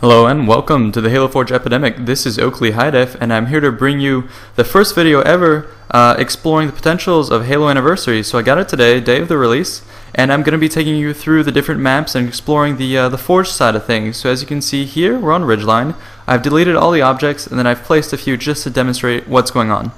Hello and welcome to the Halo Forge Epidemic. This is Oakley HiDef, and I'm here to bring you the first video ever uh, exploring the potentials of Halo Anniversary. So I got it today, day of the release, and I'm going to be taking you through the different maps and exploring the uh, the Forge side of things. So as you can see here, we're on Ridgeline. I've deleted all the objects, and then I've placed a few just to demonstrate what's going on.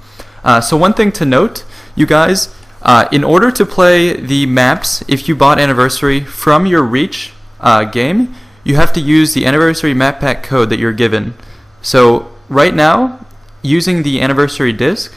Uh, so one thing to note, you guys, uh, in order to play the maps, if you bought Anniversary from your Reach uh, game, you have to use the anniversary map pack code that you're given. So right now, using the anniversary disc,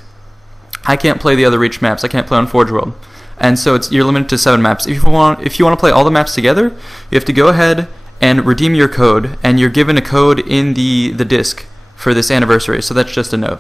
I can't play the other Reach maps. I can't play on Forge World, and so it's you're limited to seven maps. If you want, if you want to play all the maps together, you have to go ahead and redeem your code, and you're given a code in the the disc for this anniversary. So that's just a note.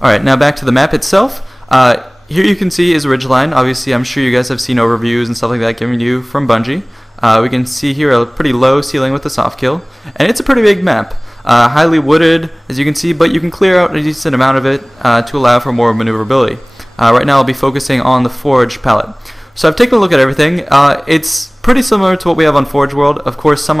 All right, now back to the map itself. Uh, here you can see is Ridgeline. Obviously, I'm sure you guys have seen overviews and stuff like that given you from Bungie. Uh, we can see here a pretty low ceiling with the soft kill, and it's a pretty big map. Uh, highly wooded, as you can see, but you can clear out a decent amount of it uh, to allow for more maneuverability. Uh, right now I'll be focusing on the Forge palette. So I've taken a look at everything. Uh, it's pretty similar to what we have on Forge World. Of course, some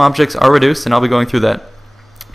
objects are reduced, and I'll be going through that.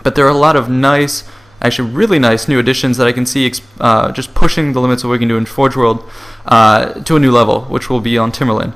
But there are a lot of nice, actually really nice new additions that I can see uh, just pushing the limits of what we can do in Forge World to a new level, which will be on Timberland.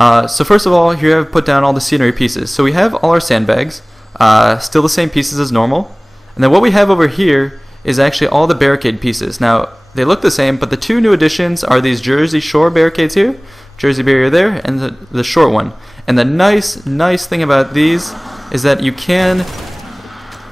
Uh, so first of all, here I've put down all the scenery pieces. So we have all our sandbags, uh, still the same pieces as normal. And then what we have over here is actually all the barricade pieces. Now, they look the same, but the two new additions are these Jersey Shore barricades here, Jersey barrier there, and the, the short one. And the nice, nice thing about these is that you can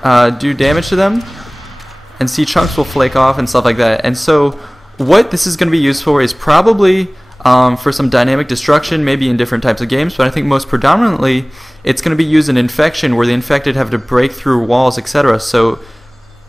uh, do damage to them, and see chunks will flake off and stuff like that. And so what this is going to be used for is probably um, for some dynamic destruction, maybe in different types of games, but I think most predominantly it's going to be used in infection where the infected have to break through walls, etc. So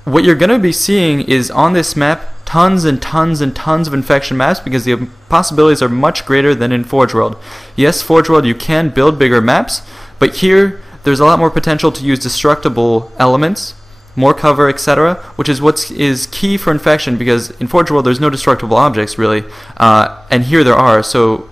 what you're going to be seeing is on this map tons and tons and tons of infection maps because the possibilities are much greater than in Forge World. Yes, Forge World you can build bigger maps, but here there's a lot more potential to use destructible elements more cover, etc., which is what is key for infection because in Forge World there's no destructible objects really, uh, and here there are. So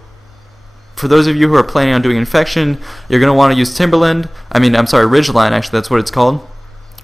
for those of you who are planning on doing infection, you're going to want to use Timberland. I mean, I'm sorry, Ridgeline. Actually, that's what it's called.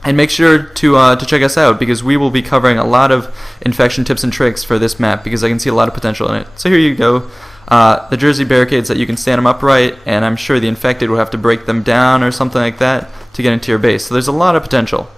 And make sure to uh, to check us out because we will be covering a lot of infection tips and tricks for this map because I can see a lot of potential in it. So here you go. Uh, the Jersey barricades that you can stand them upright, and I'm sure the infected will have to break them down or something like that to get into your base. So there's a lot of potential.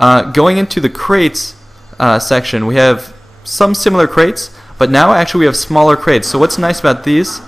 Uh, going into the crates uh, section, we have some similar crates, but now actually we have smaller crates. So what's nice about these,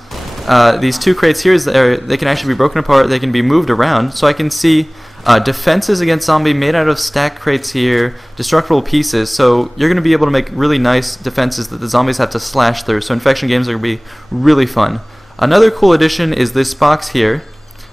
uh, these two crates here is they can actually be broken apart, they can be moved around. So I can see uh, defenses against zombie made out of stack crates here, destructible pieces. So you're going to be able to make really nice defenses that the zombies have to slash through. So infection games are going to be really fun. Another cool addition is this box here,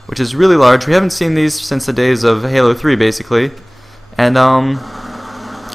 which is really large. We haven't seen these since the days of Halo 3, basically. And um,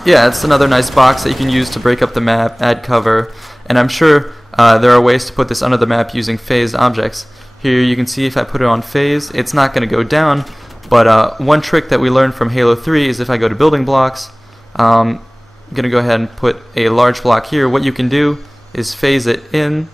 yeah, it's another nice box that you can use to break up the map, add cover, and I'm sure uh, there are ways to put this under the map using phased objects. Here you can see if I put it on phase, it's not going to go down, but uh, one trick that we learned from Halo 3 is if I go to building blocks, um, I'm going to go ahead and put a large block here. What you can do is phase it in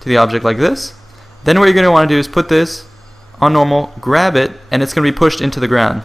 to the object like this. Then what you're going to want to do is put this on normal, grab it, and it's going to be pushed into the ground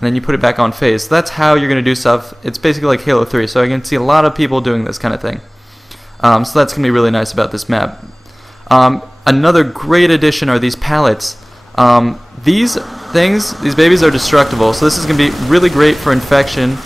and then you put it back on phase. So that's how you're going to do stuff. It's basically like Halo 3, so I can see a lot of people doing this kind of thing. Um, so that's going to be really nice about this map. Um, another great addition are these pallets. Um, these things, these babies are destructible, so this is going to be really great for infection,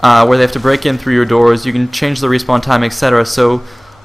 uh, where they have to break in through your doors. You can change the respawn time, etc. So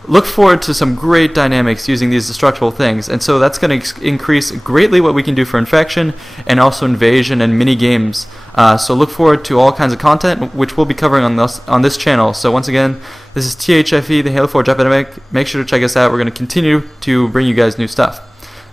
look forward to some great dynamics using these destructible things. And so that's going to increase greatly what we can do for infection and also invasion and mini games uh, so look forward to all kinds of content which we'll be covering on this on this channel. So once again this is THFE the Halo Forge Epidemic make sure to check us out. We're going to continue to bring you guys new stuff.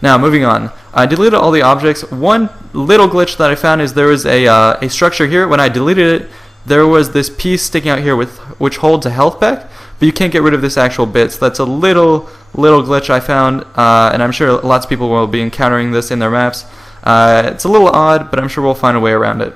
Now moving on. I deleted all the objects. One little glitch that I found is there was a, uh, a structure here. When I deleted it there was this piece sticking out here with which holds a health pack but you can't get rid of this actual bit. So that's a little little glitch I found, uh, and I'm sure lots of people will be encountering this in their maps. Uh, it's a little odd, but I'm sure we'll find a way around it.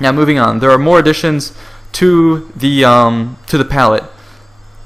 Now moving on, there are more additions to the um, to the palette.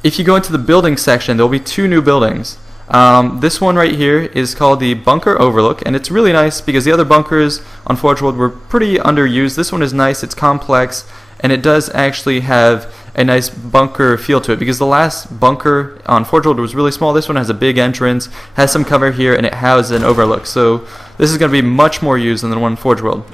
If you go into the building section, there will be two new buildings. Um, this one right here is called the Bunker Overlook, and it's really nice because the other bunkers on Forge World were pretty underused. This one is nice, it's complex, and it does actually have a nice bunker feel to it because the last bunker on Forge World was really small. This one has a big entrance, has some cover here, and it has an overlook. So this is going to be much more used than the one in Forge World.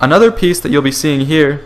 Another piece that you'll be seeing here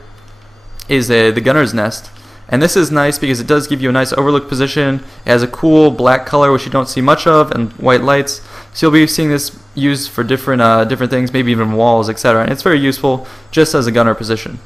is the Gunner's Nest. And this is nice because it does give you a nice overlook position. It has a cool black color which you don't see much of and white lights. So you'll be seeing this used for different uh, different things, maybe even walls, etc. And it's very useful just as a gunner position.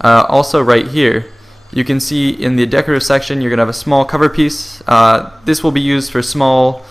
Uh, also right here, you can see in the decorative section you're going to have a small cover piece. Uh, this will be used for small,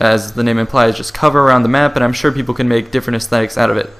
as the name implies, just cover around the map, and I'm sure people can make different aesthetics out of it.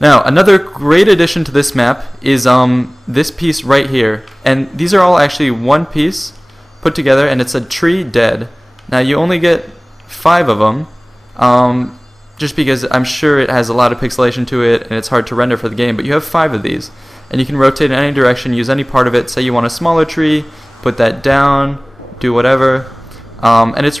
Now, another great addition to this map is um, this piece right here. And these are all actually one piece put together, and it's a tree dead. Now, you only get five of them, um, just because I'm sure it has a lot of pixelation to it, and it's hard to render for the game, but you have five of these. And you can rotate in any direction, use any part of it. Say you want a smaller tree, put that down, do whatever. Um, and it's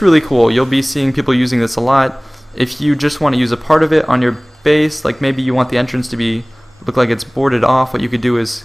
really cool. You'll be seeing people using this a lot. If you just want to use a part of it on your base, like maybe you want the entrance to be look like it's boarded off, what you could do is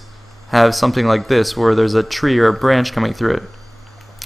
have something like this where there's a tree or a branch coming through it.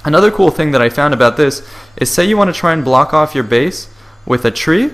Another cool thing that I found about this is say you want to try and block off your base with a tree,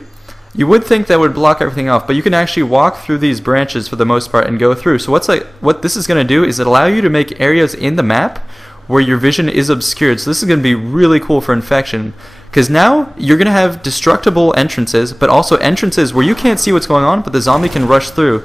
you would think that would block everything off, but you can actually walk through these branches for the most part and go through. So what's like what this is going to do is it allow you to make areas in the map where your vision is obscured. So this is going to be really cool for infection because now you're going to have destructible entrances, but also entrances where you can't see what's going on, but the zombie can rush through.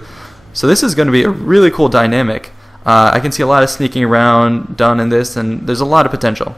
So this is going to be a really cool dynamic. Uh, I can see a lot of sneaking around done in this, and there's a lot of potential.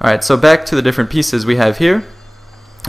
Alright, so back to the different pieces we have here.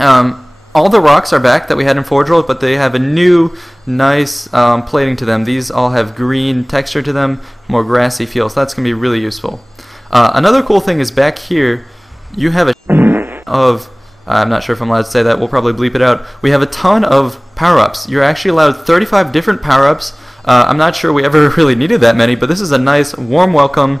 Um, all the rocks are back that we had in Forge World, but they have a new, nice um, plating to them. These all have green texture to them, more grassy feel, so that's going to be really useful. Uh, another cool thing is back here, you have a of I'm not sure if I'm allowed to say that. We'll probably bleep it out. We have a ton of power-ups. You're actually allowed 35 different power-ups. Uh, I'm not sure we ever really needed that many, but this is a nice, warm welcome.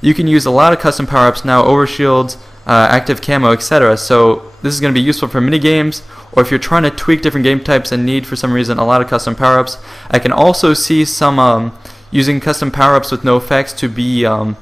You can use a lot of custom power-ups now, overshields, uh, active camo, etc. So this is going to be useful for mini games, or if you're trying to tweak different game types and need, for some reason, a lot of custom power-ups. I can also see some um, using custom power-ups with no effects to be um,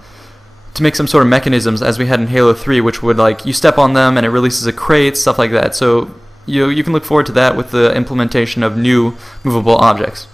to make some sort of mechanisms as we had in Halo 3, which would like you step on them and it releases a crate, stuff like that. So you you can look forward to that with the implementation of new movable objects.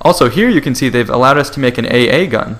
Also here you can see they've allowed us to make an AA gun.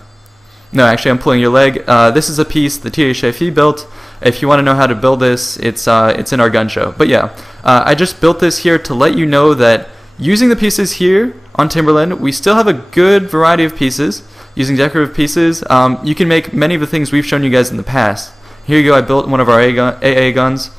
No, actually I'm pulling your leg. Uh, this is a piece the THFE built. If you want to know how to build this, it's uh, it's in our gun show. But yeah, uh, I just built this here to let you know that using the pieces here on Timberland, we still have a good variety of pieces using decorative pieces. Um, you can make many of the things we've shown you guys in the past. Here you go, I built one of our AA guns,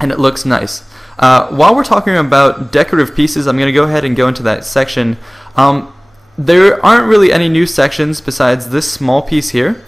and it looks nice. Uh, while we're talking about decorative pieces, I'm going to go ahead and go into that section. Um, there aren't really any new sections besides this small piece here.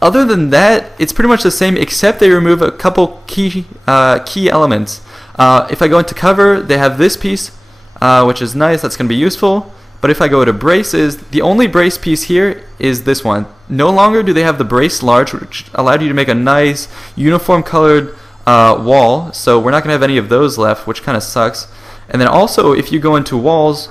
Other than that, it's pretty much the same except they remove a couple key uh, key elements. Uh, if I go into cover, they have this piece, uh, which is nice, that's going to be useful. But if I go to braces, the only brace piece here is this one. No longer do they have the brace large, which allowed you to make a nice uniform colored uh, wall. So we're not going to have any of those left, which kind of sucks. And then also, if you go into walls,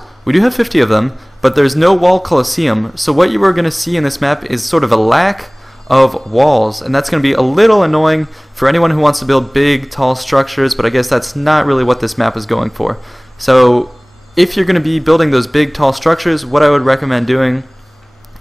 we do have 50 of them, but there's no wall coliseum. So what you are going to see in this map is sort of a lack of walls, and that's going to be a little annoying for anyone who wants to build big, tall structures, but I guess that's not really what this map is going for. So if you're going to be building those big tall structures, what I would recommend doing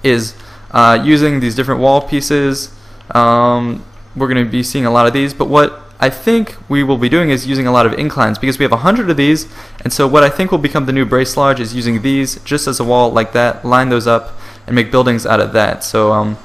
is uh, using these different wall pieces. Um, we're going to be seeing a lot of these, but what I think we will be doing is using a lot of inclines because we have a hundred of these, and so what I think will become the new brace large is using these just as a wall like that, line those up, and make buildings out of that. So um,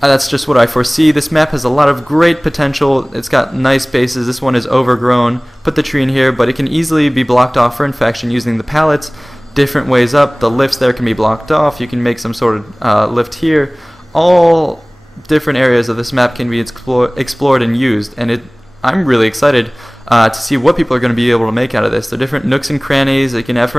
uh, that's just what I foresee. This map has a lot of great potential. It's got nice bases. This one is overgrown. Put the tree in here, but it can easily be blocked off for infection using the pallets. Different ways up. The lifts there can be blocked off. You can make some sort of uh, lift here. All different areas of this map can be explore explored and used, and it. I'm really excited uh, to see what people are going to be able to make out of this. Are different nooks and crannies you can have for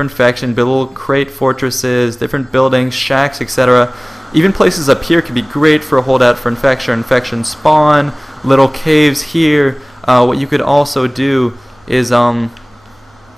infection, build little crate fortresses, different buildings, shacks, etc. Even places up here could be great for a holdout for infection infection spawn, little caves here, uh, what you could also do is um,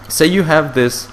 say you have this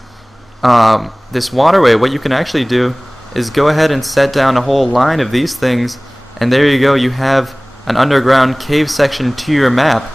um, this waterway. What you can actually do is go ahead and set down a whole line of these things, and there you go. You have an underground cave section to your map.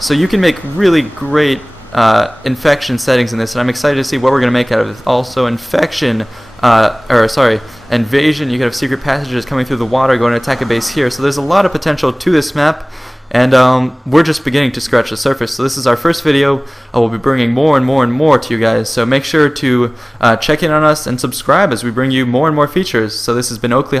So you can make really great uh, infection settings in this, and I'm excited to see what we're going to make out of it. Also, infection, uh, or sorry, invasion. You could have secret passages coming through the water, going to attack a base here. So there's a lot of potential to this map. And um, we're just beginning to scratch the surface. So this is our first video. I will be bringing more and more and more to you guys. So make sure to uh, check in on us and subscribe as we bring you more and more features. So this has been Oakley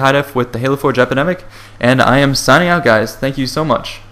HiDef with the Halo Forge Epidemic, and I am signing out, guys. Thank you so much.